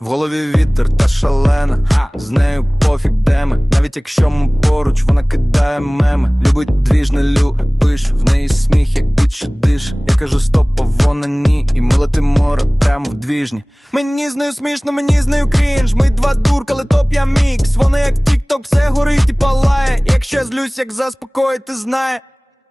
В голові вітер та шалена, з нею пофіг де ми. Навіть якщо ми поруч, вона кидає меми. Любить двіж, не любиш, в неї сміх, як більше диш. Я кажу стоп, а вона ні, і ми летимо море прямо в двіжні. Мені з нею смішно, мені з нею крінж. Ми два дурка, але топ я мікс. Вона як тік-ток, все горить і палає. Якщо я злюсь, як заспокоїти знає.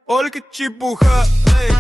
Олька чепуха, ей,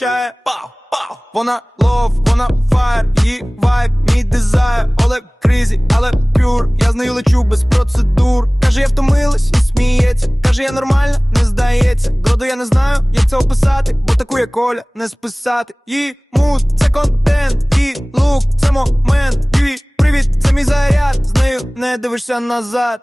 не. Пау, пау. Вона лов, вона фаєр, її вайб, мій дизайр, Олег кризі, але пюр, я з нею лечу без процедур. Каже, я втомилась і сміється, каже, я нормально, не здається. Году я не знаю, як це описати, бо таку як Оля не списати. Її мут, це контент, її лук, це момент, її привіт, це мій заряд, з нею не дивишся назад.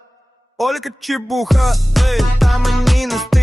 Олька чебуха, ей, та мені не стидно,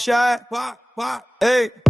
зависаю, а, бо без